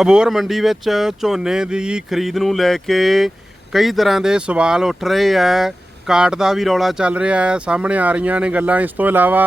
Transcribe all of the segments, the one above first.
ਅਬੋਰ ਮੰਡੀ ਵਿੱਚ ਝੋਨੇ ਦੀ ਖਰੀਦ ਨੂੰ ਲੈ ਕੇ ਕਈ ਤਰ੍ਹਾਂ ਦੇ ਸਵਾਲ ਉੱਠ ਰਹੇ ਆ ਕਾਟ ਦਾ ਵੀ ਰੌਲਾ ਚੱਲ ਰਿਹਾ ਹੈ ਸਾਹਮਣੇ ਆ ਰਹੀਆਂ ਨੇ ਗੱਲਾਂ। ਇਸ ਤੋਂ ਇਲਾਵਾ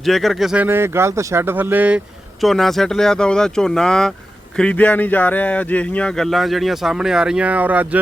ਜੇਕਰ ਕਿਸੇ ਨੇ ਗਲਤ ਸ਼ੈੱਡ ਥੱਲੇ ਝੋਨਾ ਸੱਟ ਲਿਆ ਤਾਂ ਉਹਦਾ ਝੋਨਾ ਖਰੀਦਿਆ ਨਹੀਂ ਜਾ ਰਿਹਾ। ਅਜਿਹੀਆਂ ਗੱਲਾਂ ਜਿਹੜੀਆਂ ਸਾਹਮਣੇ ਆ ਰਹੀਆਂ ਔਰ ਅੱਜ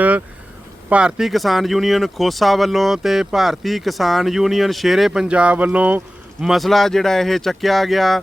ਭਾਰਤੀ ਕਿਸਾਨ ਯੂਨੀਅਨ ਖੋਸਾ ਵੱਲੋਂ ਤੇ ਭਾਰਤੀ ਕਿਸਾਨ ਯੂਨੀਅਨ ਸ਼ੇਰੇ ਪੰਜਾਬ ਵੱਲੋਂ ਮਸਲਾ ਜਿਹੜਾ ਇਹ ਚੱਕਿਆ ਗਿਆ।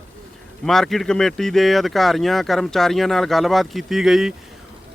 ਮਾਰਕੀਟ ਕਮੇਟੀ ਦੇ ਅਧਿਕਾਰੀਆਂ, ਕਰਮਚਾਰੀਆਂ ਨਾਲ ਗੱਲਬਾਤ ਕੀਤੀ ਗਈ।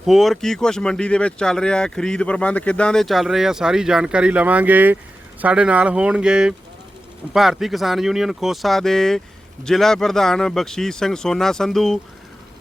ਹੋਰ ਕੀ ਕੁਝ ਮੰਡੀ ਦੇ ਵਿੱਚ ਚੱਲ ਰਿਹਾ ਹੈ? ਖਰੀਦ ਪ੍ਰਬੰਧ ਕਿੱਦਾਂ ਦੇ ਚੱਲ ਰਹੇ ਆ? ਸਾਰੀ ਜਾਣਕਾਰੀ ਲਵਾਂਗੇ। ਸਾਡੇ ਨਾਲ ਹੋਣਗੇ ਭਾਰਤੀ ਕਿਸਾਨ ਯੂਨੀਅਨ ਖੋਸਾ ਦੇ ਜ਼ਿਲ੍ਹਾ ਪ੍ਰਧਾਨ ਬਖਸ਼ੀਸ਼ ਸਿੰਘ ਸੋਨਾ ਸੰਧੂ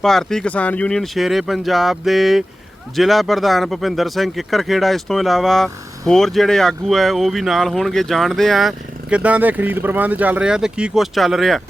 ਭਾਰਤੀ ਕਿਸਾਨ ਯੂਨੀਅਨ ਸ਼ੇਰੇ ਪੰਜਾਬ ਦੇ ਜ਼ਿਲ੍ਹਾ ਪ੍ਰਧਾਨ ਭੁਪਿੰਦਰ ਸਿੰਘ ਕਿੱਕਰਖੇੜਾ। ਇਸ ਤੋਂ ਇਲਾਵਾ ਹੋਰ ਜਿਹੜੇ ਆਗੂ ਹੈ, ਉਹ ਵੀ ਨਾਲ ਹੋਣਗੇ। ਜਾਣਦੇ ਆ ਕਿੱਦਾਂ ਦੇ ਖਰੀਦ ਪ੍ਰਬੰਧ ਚੱਲ ਰਿਹਾ ਤੇ ਕੀ ਕੁਝ ਚੱਲ ਰਿਹਾ।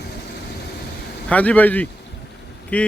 ਹਾਂਜੀ ਬਾਈ ਜੀ, ਕੀ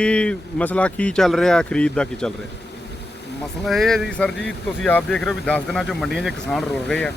ਮਸਲਾ ਕੀ ਚੱਲ ਰਿਹਾ, ਖਰੀਦ ਦਾ ਕੀ ਚੱਲ ਰਿਹਾ? ਮਸਲਾ ਇਹ ਹੈ ਜੀ ਸਰ ਜੀ, ਤੁਸੀਂ ਆਪ ਦੇਖ ਰਹੇ ਹੋ ਵੀ 10 ਦਿਨਾਂ ਚੋਂ ਮੰਡੀਆਂ 'ਚ ਕਿਸਾਨ ਰੁਲ ਰਹੇ ਆ।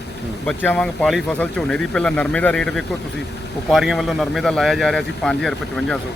ਬੱਚਿਆਂ ਵਾਂਗ ਪਾਲੀ ਫਸਲ ਝੋਨੇ ਦੀ, ਪਹਿਲਾਂ ਨਰਮੇ ਦਾ ਰੇਟ ਵੇਖੋ ਤੁਸੀਂ, ਵਪਾਰੀਆਂ ਵੱਲੋਂ ਨਰਮੇ ਦਾ ਲਾਇਆ ਜਾ ਰਿਹਾ ਸੀ 5500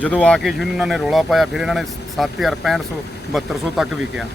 ਜਦੋਂ ਆ ਕੇ ਯੂਨੀਅਨਾਂ ਨੇ ਰੋਲਾ ਪਾਇਆ, ਫਿਰ ਇਹਨਾਂ ਨੇ 7000 6500 7200 ਤੱਕ ਵਿਕਿਆ।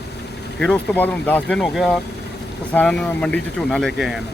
ਫਿਰ ਉਸ ਤੋਂ ਬਾਅਦ ਹੁਣ 10 ਦਿਨ ਹੋ ਗਿਆ, ਕਿਸਾਨ ਮੰਡੀ 'ਚ ਝੋਨਾ ਲੈ ਕੇ ਆਏ ਹਨ।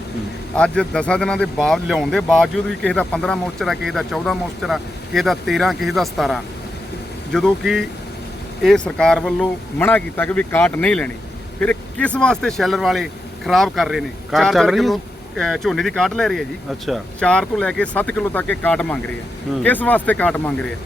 ਅੱਜ 10 ਦਿਨਾਂ ਦੇ ਬਾਅਦ ਲਿਆਉਣ ਦੇ ਬਾਵਜੂਦ ਵੀ ਕਿਸੇ ਦਾ 15 ਮੋਸਚਰ ਆ ਕਿਸੇ ਦਾ 14 ਮੋਸਚਰ ਆ ਕਿਸੇ ਦਾ 13 ਕਿਸੇ ਦਾ 17 ਜਦੋਂ ਕਿ ਇਹ ਸਰਕਾਰ ਵੱਲੋਂ ਮਨਾ ਕੀਤਾ ਕਿ ਵੀ ਕਾਟ ਨਹੀਂ ਲੈਣੀ ਫਿਰ ਇਹ ਕਿਸ ਵਾਸਤੇ ਸ਼ੈਲਰ ਵਾਲੇ ਖਰਾਬ ਕਰ ਰਹੇ ਨੇ? ਕਾਟ ਚੱਲ ਰਹੀ ਹੈ? ਝੋਨੇ ਦੀ ਕਾਟ ਲੈ ਰਹੀ ਹੈ ਜੀ। ਅੱਛਾ। 4 ਤੋਂ ਲੈ ਕੇ 7 ਕਿਲੋ ਤੱਕ ਇਹ ਕਾਟ ਮੰਗ ਰਹੀ ਹੈ। ਕਿਸ ਵਾਸਤੇ ਕਾਟ ਮੰਗ ਰਹੇ ਆ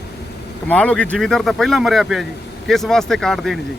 ਕਮਾਲ ਹੋ ਗਈ ਜ਼ਿਮੀਂਦਾਰ ਤਾਂ ਪਹਿਲਾਂ ਮਰਿਆ ਪਿਆ ਜੀ। ਕਿਸ ਵਾਸਤੇ ਕਾਟ ਦੇਣ ਜੀ?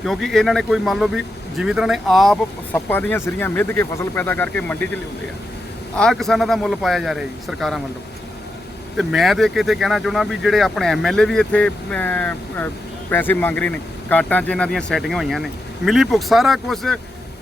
ਕਿਉਂਕਿ ਇਹਨਾਂ ਨੇ ਕੋਈ ਮੰਨ ਲਓ ਵੀ ਜ਼ਿਮੀਂਦਾਰਾਂ ਨੇ ਆਪ ਸੱਪਾਂ ਦੀਆਂ ਸਿਰੀਆਂ ਮਿੱਧ ਕੇ ਫਸਲ ਪੈਦਾ ਕਰਕੇ ਮੰਡੀ 'ਚ ਲਿਆਉਂਦੇ ਆ। ਆਹ ਕਿਸਾਨਾਂ ਦਾ ਮੁੱਲ ਪਾਇਆ ਜਾ ਰਿਹਾ ਜੀ ਸਰਕਾਰਾਂ ਵੱਲੋਂ। ਤੇ ਮੈਂ ਦੇਖ ਕੇ ਇੱਥੇ ਕਹਿਣਾ ਚਾਹੁੰਦਾ ਵੀ ਜਿਹੜੇ ਆਪਣੇ ਐਮਐਲਏ ਵੀ ਇੱਥੇ ਪੈਸੇ ਮੰਗ ਰਹੇ ਨੇ ਕਾਟਾਂ 'ਚ ਇਹਨਾਂ ਦੀਆਂ ਸੈਟਿੰਗਾਂ ਹੋਈਆਂ ਨੇ। ਮਿਲੀ ਭੁਗ ਸਾਰਾ ਕੁਝ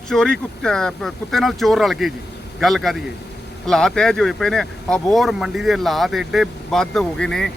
ਚੋਰੀ ਕੁੱਤੇ ਨਾਲ ਚੋਰ ਰਲ ਗਏ ਜੀ। ਗੱਲ ਜੀ? ਹਾਲਾਤ ਇਹ ਜਿਹੇ ਹੋਏ ਪਏ ਨੇ। ਅਬੋਰ ਮੰਡੀ ਦੇ ਹਾਲਾਤ ਐਡੇ ਵੱਧ ਹੋ ਗਏ ਨੇ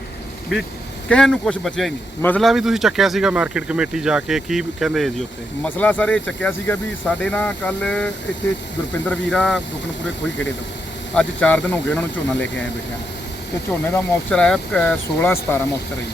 ਵੀ ਕਹਿਣ ਨੂੰ ਕੁਝ ਬਚਿਆ ਹੀ ਨਹੀਂ। ਮਸਲਾ ਵੀ ਤੁਸੀਂ ਚੱਕਿਆ ਸੀਗਾ ਮਾਰਕੀਟ ਕਮੇਟੀ ਜਾ ਕੇ ਕੀ ਕਹਿੰਦੇ ਜੀ ਉੱਥੇ? ਮਸਲਾ ਸਰ ਇਹ ਚੱਕਿਆ ਸੀਗਾ ਵੀ ਸਾਡੇ ਨਾਲ ਕੱਲ ਇੱਥੇ ਗੁਰਪਿੰਦਰ ਵੀਰਾ ਦੁਕਨਪੁਰੇ ਕੋਈ ਖੇੜੇ ਤੋਂ। ਅੱਜ 4 ਦਿਨ ਹੋ ਗਏ ਉਹਨਾਂ ਨੂੰ ਝੋਨਾ ਲੈ ਕੇ ਆਏ ਬੈਠਿਆਂ। ਤੇ ਝੋਨੇ ਦਾ ਮੌਇਸਚਰ ਆਇਆ ਅਹ, 16 17 ਮੌਇਸਚਰ ਹੈ ਜੀ।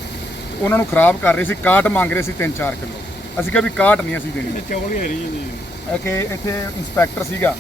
ਤੇ ਉਹਨਾਂ ਨੂੰ ਖਰਾਬ ਕਰ ਰਹੇ ਸੀ ਕਾਟ ਮੰਗ ਰਹੇ ਸੀ 3-4 ਕਿਲੋ। ਅਸੀਂ ਕਿਹਾ ਵੀ ਕਾਟ ਨਹੀਂ ਅਸੀਂ ਦੇਣੀ। ਚੌਲ ਹੀ ਰਹੀ ਨਹੀਂ ਕਿ ਇੱਥੇ ਇੰਸਪੈਕਟਰ ਸੀਗਾ।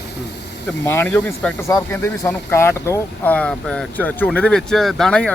ਤੇ ਮਾਨਯੋਗ ਇੰਸਪੈਕਟਰ ਸਾਹਿਬ ਕਹਿੰਦੇ ਵੀ ਸਾਨੂੰ ਕਾਟ ਦਿਓ ਝ- ਝੋਨੇ ਦੇ ਵਿੱਚ ਦਾਣਾ ਹੀ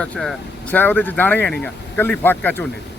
ਸ਼ਾਇਦ ਉਹਦੇ ਚ ਦਾਣਾ ਹੀ ਨਹੀਂਗਾ ਕੱਲੀ ਫੱਕ ਆ ਝੋਨੇ ਦੀ।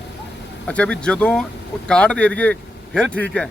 ਅੱਛਾ ਵੀ ਜਦੋਂ ਕਾਟ ਦੇ ਦਈਏ, ਫਿਰ ਠੀਕ ਹੈ।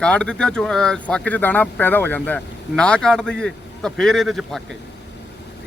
ਕਾਟ ਦਿੱਤਿਆਂ ਝੋ- ਫੱਕ 'ਚ ਦਾਣਾ ਪੈਦਾ ਹੋ ਜਾਂਦਾ ਨਾ ਕਾਟ ਦਈਏ, ਤਾਂ ਫਿਰ ਇਹਦੇ 'ਚ ਫੱਕ ਹੈ।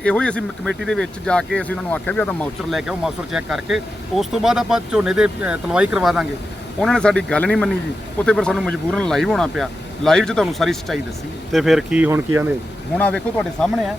ਇਹੋ ਹੀ ਅਸੀਂ ਕਮੇਟੀ ਦੇ ਵਿੱਚ ਜਾ ਕੇ ਅਸੀਂ ਉਹਨਾਂ ਨੂੰ ਆਖਿਆ ਵੀ ਆਦਾ ਮਾਊਚਰ ਲੈ ਕੇ ਆਓ, ਮਾਊਚਰ ਚੈੱਕ ਕਰਕੇ, ਉਸ ਤੋਂ ਬਾਅਦ ਆਪਾਂ ਝੋਨੇ ਦੇ ਤਲਵਾਈ ਕਰਵਾ ਦਾਂਗੇ। ਉਹਨਾਂ ਨੇ ਸਾਡੀ ਗੱਲ ਨਹੀਂ ਮੰਨੀ ਜੀ। ਉੱਥੇ ਫਿਰ ਸਾਨੂੰ ਮਜਬੂਰਨ ਲਾਈਵ ਹੋਣਾ ਪਿਆ। ਲਾਈਵ 'ਚ ਤੁਹਾਨੂੰ ਸਾਰੀ ਸੱਚਾਈ ਦੱਸੀ। ਤੇ ਫਿਰ ਕੀ ਹੁਣ ਕੀ ਆਂਦੇ? ਹੁਣ ਆ ਵੇਖੋ ਤੁਹਾਡੇ ਸਾਹਮਣੇ ਆ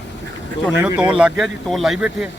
ਝੋਨੇ ਨੂੰ ਤੋਲ ਲੱਗ ਗਿਆ ਜੀ ਤੋਲ ਲਾਈ ਬੈਠੇ ਆ।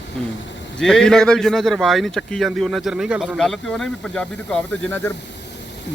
ਜੇ ਕੀ ਲੱਗਦਾ ਵੀ ਜਿੰਨਾ ਚਿਰ ਆਵਾਜ਼ ਨਹੀਂ ਚੱਕੀ ਜਾਂਦੀ ਉਹਨਾਂ ਚਿਰ ਨਹੀਂ ਗੱਲ ਸੁਣਦੀ ਗੱਲ ਤੇ ਉਹ ਨੇ ਵੀ ਪੰਜਾਬੀ ਦੀ ਕਹਾਵਤ ਹੈ, ਜਿੰਨਾ ਚਿਰ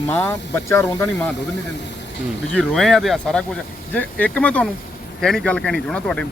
ਮਾਂ ਬੱਚਾ ਰੋਂਦਾ ਨਹੀਂ ਮਾਂ ਦੁੱਧ ਨਹੀਂ ਦਿੰਦੀ। ਵੀ ਜੀ ਰੋਏ ਆ ਤੇ ਆ ਸਾਰਾ ਕੁਝ। ਜੇ ਇੱਕ ਮੈਂ ਤੁਹਾਨੂੰ ਕਹਿਣੀ ਗੱਲ ਕਹਿਣੀ ਚਾਹਣਾ ਤੁਹਾਡੇ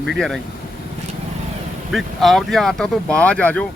ਮੀਡੀਆ ਰਾਹੀਂ ਵੀ ਆਪਦੀਆਂ ਆਟਾਂ ਤੋਂ ਬਾਜ ਆ ਜਾਓ।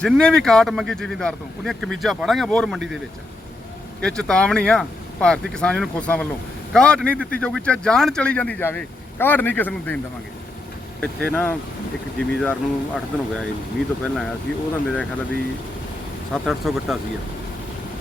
ਜਿੰਨੇ ਵੀ ਕਾਟ ਮੰਗੀ ਜ਼ਿਮੀਂਦਾਰ ਤੋਂ ਉਹਦੀਆਂ ਕਮੀਜ਼ਾਂ ਪਾੜਾਂਗੇ ਬੋਰ ਮੰਡੀ ਦੇ ਵਿੱਚ। ਇਹ ਚੇਤਾਵਨੀ ਆ। ਭਾਰਤੀ ਕਿਸਾਨ ਯੂਨੀਅਨ ਖੋਸਾਂ ਵੱਲੋਂ ਕਾਟ ਨਹੀਂ ਦਿੱਤੀ ਜਾਊਗੀ, ਚਾਹੇ ਜਾਨ ਚਲੀ ਜਾਂਦੀ ਜਾਵੇ ਕਾਟ ਨਹੀਂ ਕਿਸੇ ਨੂੰ ਦੇਣ ਦੇਵਾਂਗੇ। ਇੱਥੇ ਨਾ ਇੱਕ ਜ਼ਿਮੀਦਾਰ ਨੂੰ 8 ਦਿਨ ਹੋ ਗਿਆ, ਇਹ ਮੀਂਹ ਤੋਂ ਪਹਿਲਾਂ ਆਇਆ ਸੀ, ਉਹਦਾ ਮੇਰੇ ਖਿਆਲ ਵੀ 7-800 ਗੱਟਾ ਸੀ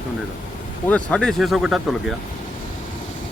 ਝੋਨੇ ਦਾ। ਉਹਦੇ 650 ਗੱਟਾ ਤੁਲ ਗਿਆ,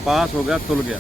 ਪਾਸ ਹੋ ਗਿਆ, ਤੁਲ ਗਿਆ।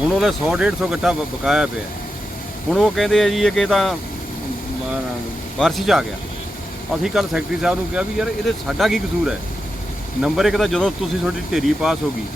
ਹੁਣ ਉਹਦੇ 100-150 ਗੱਟਾ ਬਕਾਇਆ ਪਿਆ। ਹੁਣ ਉਹ ਕਹਿੰਦੇ ਆ ਜੀ, ਇਹ ਕਿ ਤਾਂ ਬਾਰਸ਼ੀ ਚ ਆ ਗਿਆ। ਅਸੀਂ ਕੱਲ ਸੈਕਟਰੀ ਸਾਹਿਬ ਨੂੰ ਕਿਹਾ ਵੀ ਯਾਰ, ਇਹਦੇ ਸਾਡਾ ਕੀ ਕਸੂਰ ਹੈ? ਨੰਬਰ ਇੱਕ ਤਾਂ ਜਦੋਂ ਤੁਸੀਂ ਤੁਹਾਡੀ ਢੇਰੀ ਪਾਸ ਹੋ ਗਈ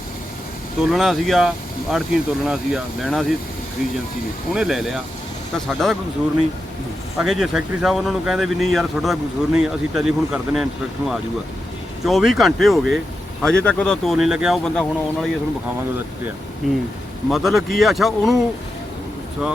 ਤੋਲਣਾ ਸੀਗਾ ਆੜਤੀ ਨੇ ਤੋਲਣਾ ਸੀਗਾ ਲੈਣਾ ਸੀ ਖਰੀਦ ਏਜੰਸੀ ਨੇ ਉਹਨੇ ਲੈ ਲਿਆ। ਤਾਂ ਸਾਡਾ ਤਾਂ ਕੋਈ ਕਸੂਰ ਨਹੀਂ। ਅਗੇ ਜੇ ਸੈਕਟਰੀ ਸਾਹਿਬ ਉਹਨਾਂ ਨੂੰ ਕਹਿੰਦੇ ਵੀ ਨਹੀਂ ਯਾਰ ਤੁਹਾਡਾ ਤਾਂ ਕਸੂਰ ਨਹੀਂ ਅਸੀਂ ਟੈਲੀਫੋਨ ਕਰ ਦਿੰਦੇ ਹਾਂ ਇੰਸਪੈਕਟਰ ਨੂੰ ਆ ਜਾਊਗਾ। 24 ਘੰਟੇ ਹੋ ਗਏ ਹਜੇ ਤੱਕ ਉਹਦਾ ਤੋਲ ਨਹੀਂ ਲੱਗਿਆ ਉਹ ਬੰਦਾ ਹੁਣ ਆਉਣ ਵਾਲੀ ਹੈ ਤੁਹਾਨੂੰ ਵਿਖਾਵਾਂਗੇ ਉਹਦਾ ਚਿੱਟਿਆ ਹੂੰ। ਮਤਲਬ ਕੀ ਹੈ ਅੱਛਾ ਉਹਨੂੰ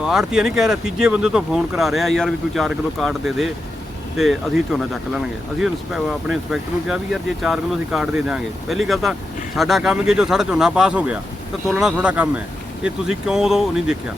ਆੜਤੀਆ ਨਹੀਂ ਕਹਿ ਰਿਹਾ ਤੀਜੇ ਬੰਦੇ ਤੋਂ ਫੋਨ ਕਰਾ ਰਿਹਾ ਯਾਰ ਵੀ ਤੂੰ 4 ਕਿਲੋ ਕਾਰਡ ਦੇ ਦੇ। ਤੇ ਅਸੀਂ ਝੋਨਾ ਚੱਕ ਲੈਣਗੇ। ਅਸੀਂ ਆਪਣੇ ਇੰਸਪੈਕਟਰ ਨੂੰ ਕਿਹਾ ਵੀ ਯਾਰ ਜੇ 4 ਕਿਲੋ ਅਸੀਂ ਕਾਰਡ ਦੇ ਦਿਆਂਗੇ। ਪਹਿਲੀ ਗੱਲ ਤਾਂ ਸਾਡਾ ਕੰਮ ਕੀ ਜੋ ਸਾਡਾ ਝੋਨਾ ਪਾਸ ਹੋ ਗਿਆ ਤਾਂ ਤੋਲਣਾ ਤੁਹਾਡਾ ਕੰਮ ਹੈ। ਇਹ ਤੁਸੀਂ ਕਿਉਂ ਉਦੋਂ ਨਹੀਂ ਦੇਖਿਆ?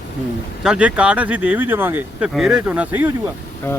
ਚੱਲ ਜੇ ਕਾਰਡ ਅਸੀਂ ਦੇ ਵੀ ਦੇਵਾਂਗੇ ਤੇ ਫਿਰ ਇਹ ਝੋਨਾ ਸਹੀ ਹੋ ਜਾਊਗਾ। ਹਾਂ।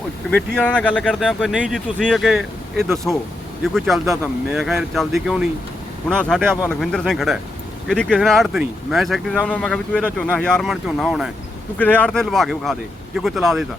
ਉਹ ਕਮੇਟੀ ਵਾਲਿਆਂ ਨਾਲ ਗੱਲ ਕਰਦੇ ਆ ਕੋਈ ਨਹੀਂ ਜੀ ਤੁਸੀਂ ਕਿ ਇਹ ਦੱਸੋ। ਜੇ ਕੋਈ ਚੱਲਦਾ ਤਾਂ ਮੈਂ ਕਿਹਾ ਯਾਰ ਚੱਲਦੀ ਕਿਉਂ ਨਹੀਂ? ਹੁਣ ਆਹ ਸਾਡੇ ਆਪ ਲਖਵਿੰਦਰ ਸਿੰਘ ਖੜਾ ਹੈ। ਇਹਦੀ ਕਿਸੇ ਨਾਲ ਆੜਤ ਨਹੀਂ। ਮੈਂ ਸੈਕਟਰੀ ਸਾਹਿਬ ਨੂੰ ਮੈਂ ਕਿਹਾ ਵੀ ਤੂੰ ਇਹਦਾ ਝੋਨਾ 1000 ਮਣ ਝੋਨਾ ਹੋਣਾ ਹੈ। ਤੂੰ ਕਿਸੇ ਆੜਤ ਤੇ ਲਵਾ ਕੇ ਵਿਖਾ ਦੇ ਜੇ ਕੋਈ ਤਲਾ ਦੇ ਤਾਂ।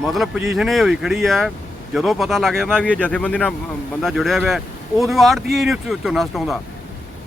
ਮਤਲਬ ਪੋਜੀਸ਼ਨ ਇਹ ਹੋਈ ਖੜੀ ਹੈ, ਜਦੋਂ ਪਤਾ ਲੱਗ ਜਾਂਦਾ ਵੀ ਇਹ ਜਥੇਬੰਦੀ ਨਾਲ ਬੰਦਾ ਜੁੜਿਆ ਹੋਇਆ ਉਦੋਂ ਆੜਤੀ ਹੀ ਨਹੀਂ ਝੋ- ਝੋਨਾ ਸਟਾਉਂਦਾ।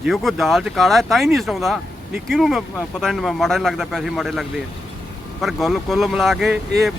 ਜੇ ਉਹ ਕੋਈ ਦਾਲ ਚ ਕਾਲਾ ਹੈ, ਤਾਂ ਹੀ ਨਹੀਂ ਸਟਾਉਂਦਾ। ਨਹੀਂ ਕਿਹਨੂੰ ਮ- ਪਤਾ ਨਹੀਂ ਮਾੜਾ ਨਹੀਂ ਲੱਗਦਾ, ਪੈਸੇ ਮਾੜੇ ਲੱਗਦੇ ਆ। ਪਰ ਗੁੱਲ, ਕੁੱਲ ਮਿਲਾ ਕੇ ਇਹ,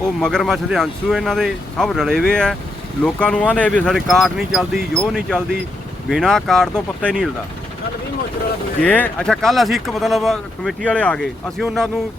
ਉਹ ਮਗਰਮੱਛ ਦੇ ਅੰਸ਼ੂ ਇਹਨਾਂ ਦੇ ਸਭ ਰਲੇ ਹੋਏ ਆ। ਲੋਕਾਂ ਨੂੰ ਆਂਦੇ ਵੀ ਸਾਡੇ ਕਾਟ ਨਹੀਂ ਚੱਲਦੀ ਜੋ ਨਹੀਂ ਚੱਲਦੀ, ਬਿਨਾ ਕਾਟ ਤੋਂ ਪੱਤਾ ਹੀ ਨਹੀਂ ਹਿਲਦਾ। ਜੇ ਅੱਛਾ ਕੱਲ ਅਸੀਂ ਇੱਕ ਮਤਲਬ ਕਮੇਟੀ ਵਾਲੇ ਆ ਗਏ। ਅਸੀਂ ਉਹਨਾਂ ਨੂੰ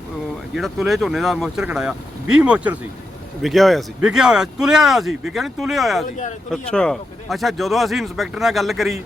ਅਹ, ਜਿਹੜਾ ਤੁਲੇ ਝੋਨੇ ਦਾ ਮੋਇਸਚਰ ਕਢਾਇਆ 20 ਮੋਇਸਚਰ ਸੀ। ਵਿਕਿਆ ਹੋਇਆ ਸੀ। ਵਿਕਿਆ ਹੋਇਆ ਤੁਲਿਆ ਹੋਇਆ ਸੀ ਵਿਕਿਆ ਨਹੀਂ ਤੁਲਿਆ ਹੋਇਆ ਸੀ। ਅੱਛਾ। ਅੱਛਾ ਜਦੋਂ ਅਸੀਂ ਇੰਸਪੈਕਟਰ ਨਾਲ ਗੱਲ ਕਰੀ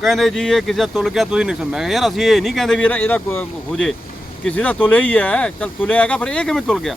ਕਹਿੰਦੇ ਜੀ ਇਹ ਕਿਸੇ ਦਾ ਤੁਲ ਗਿਆ ਤੁਸੀਂ ਨਹੀਂ ਮੈਂ ਕਿਹਾ ਯਾਰ ਅਸੀਂ ਇਹ ਨਹੀਂ ਕਹਿੰਦੇ ਵੀ ਇਹਦਾ ਇਹਦਾ ਕੋ- ਹੋ ਜੇ। ਕਿਸੇ ਦਾ ਤੁਲੇ ਹੀ ਹੈ ਚਲ ਤੁਲਿਆ ਹੈਗਾ ਪਰ ਇਹ ਕਿਵੇਂ ਤੁਲ ਗਿਆ?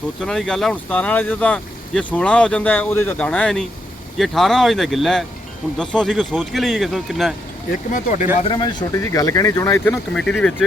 ਸੋਚਣ ਵਾਲੀ ਗੱਲ ਹੈ ਹੁਣ 17 ਵਾਲੇ ਜਦੋਂ ਤਾਂ ਜੇ 16 ਹੋ ਜਾਂਦਾ ਹੈ, ਉਹਦੇ ਤਾਂ ਦਾਣਾ ਹੈ ਨਹੀਂ। ਜੇ 18 ਹੋ ਜਾਂਦਾ ਗਿੱਲਾ ਹੈ। ਹੁਣ ਦੱਸੋ ਅਸੀਂ ਕਿ ਸੋਚ ਕੇ ਲਈਏ ਕਿਸੇ ਕਿੰਨਾ ਹੈ। ਇੱਕ ਮੈਂ ਤੁਹਾਡੇ ਮਾਧਿਅਮ ਨਾਲ ਛੋਟੀ ਜੀ ਗੱਲ ਕਹਿਣੀ ਚਾਹਣਾ ਇੱਥੇ ਨਾ ਕਮੇਟੀ ਦੇ ਵਿੱਚ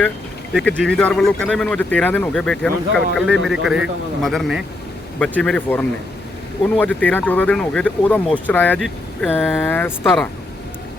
ਇੱਕ ਜਿਮੀਦਾਰ ਵੱਲੋਂ ਕਹਿੰਦਾ ਮੈਨੂੰ ਅੱਜ 13 ਦਿਨ ਹੋ ਗਏ ਬੈਠਿਆਂ ਨੂੰ ਕੱਲ- ਕੱਲੇ ਮੇਰੇ ਘਰੇ ਮਦਰ ਨੇ ਬੱਚੇ ਮੇਰੇ ਫੋਰਨ ਨੇ। ਉਹਨੂੰ ਅੱਜ 13 14 ਦਿਨ ਹੋ ਗਏ ਤੇ ਉਹਦਾ ਮੋਇਸਚਰ ਆਇਆ ਜੀ ਅਹ, 17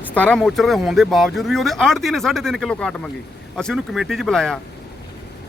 17 ਮੋਇਸਚਰ ਦੇ ਹੋਣ ਦੇ ਬਾਵਜੂਦ ਵੀ ਉਹਦੇ ਆੜਤੀ ਨੇ 3.5 ਕਿਲੋ ਕਾਟ ਮੰਗੀ। ਅਸੀਂ ਉਹਨੂੰ ਕਮੇਟੀ 'ਚ ਬੁਲਾਇਆ।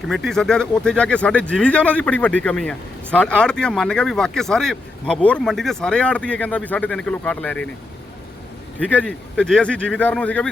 ਕਮੇਟੀ ਸੱਦਿਆ ਤੇ ਉੱਥੇ ਜਾ ਕੇ ਸਾਡੇ ਜਿਮੀ ਜਾਨਾਂ ਦੀ ਬੜੀ ਵੱਡੀ ਕਮੀ ਆ। ਸਾ ਆੜਤੀਆਂ ਮੰਨ ਗਿਆ ਵੀ ਵਾਕਈ ਸਾਰੇ ਹਬੋਰ ਮੰਡੀ ਦੇ ਸਾਰੇ ਆੜਤੀਏ ਕਹਿੰਦਾ ਵੀ 3.5 ਕਿਲੋ ਕਾਟ ਲੈ ਰਹੇ ਨੇ। ਠੀਕ ਹੈ ਜੀ? ਤੇ ਜੇ ਅਸੀਂ ਜ਼ਿਮੀਦਾਰ ਨੂੰ ਸੀਗਾ ਵੀ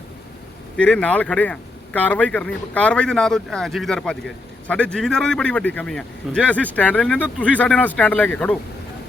ਤੇਰੇ ਨਾਲ ਖੜੇ ਆ ਕਾਰਵਾਈ ਕਰਨੀ ਹੈ ਕਾਰਵਾਈ ਦੇ ਨਾਂ ਤੋਂ ਜ਼ਿਮੀਦਾਰ ਭੱਜ ਗਿਆ ਜੀ ਸਾਡੇ ਜ਼ਿਮੀਦਾਰਾਂ ਦੀ ਬੜੀ ਵੱਡੀ ਕਮੀ ਆ। ਜੇ ਅਸੀਂ ਸਟੈਂਡ ਲੈਣੇ ਤਾਂ ਤੁਸੀਂ ਸਾਡੇ ਨਾਲ ਸਟੈਂਡ ਲੈ ਕੇ ਖੜੋ।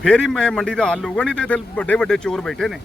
ਫੇਰ ਹੀ ਮੈਂ ਮੰਡੀ ਦਾ ਹੱਲ ਹੋਊਗਾ ਨਹੀਂ ਤੇ ਇੱਥੇ ਵੱਡੇ ਵੱਡੇ ਚੋਰ ਬੈਠੇ ਨੇ।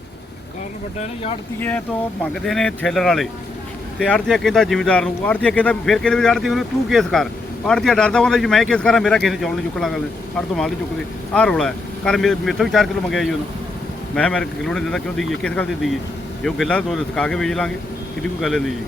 ਕਾਰਨ ਵੱਡਾ ਨੇ ਆੜਤੀਏ ਤੋਂ ਮੰਗਦੇ ਨੇ ਥੇਲਰ ਵਾਲੇ। ਤੇ ਆੜਤੀਆ ਕਹਿੰਦਾ ਜ਼ਿਮੀਦਾਰ ਨੂੰ ਆੜਤੀਆ ਕਹਿੰਦਾ ਫਿਰ ਕਹਿੰਦੇ ਵੀ ਆੜਤੀ ਉਹਨੂੰ ਤੂੰ ਕੇਸ ਕਰ। ਆੜਤੀਆ ਡਰਦਾ ਹੁੰਦਾ ਜੀ ਮੈਂ ਕੇਸ ਕਰਾਂ ਮੇਰਾ ਕਿਸੇ ਨੇ ਚੌਲ ਨਹੀਂ ਚੁੱਕਣਾ ਗੱਲ ਆੜ ਤੋਂ ਮਾਲ ਨਹੀਂ ਚੁੱਕਦੇ। ਆਹ ਰੋਲਾ ਕਰ ਮੇਰੇ ਮੇਥੋਂ ਵੀ 4 ਕਿਲੋ ਮੰਗਿਆ ਜੀ ਉਹਨੂੰ। ਮੈਂ ਕਿਹਾ ਮੇਰੇ ਕਿਲੋ ਨੇ ਦਿੰਦਾ ਕਿਉਂ ਦਈਏ? ਕਿਸ ਗੱਲ ਦੀ ਦਈਏ? ਜੇ ਗਿੱਲਾ ਦੋ ਸੁਕਾ ਕੇ ਵੇਚ ਲਾਂਗੇ। ਕਿਹਦੀ ਕੋਈ ਗੱਲ ਨਹੀਂ ਜੀ।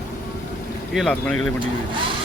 ਇਹ ਹਾਲਾਤ ਬਣੇ ਅਗਲੇ ਮੰਡੀ ਦੇ ਵਿੱਚ।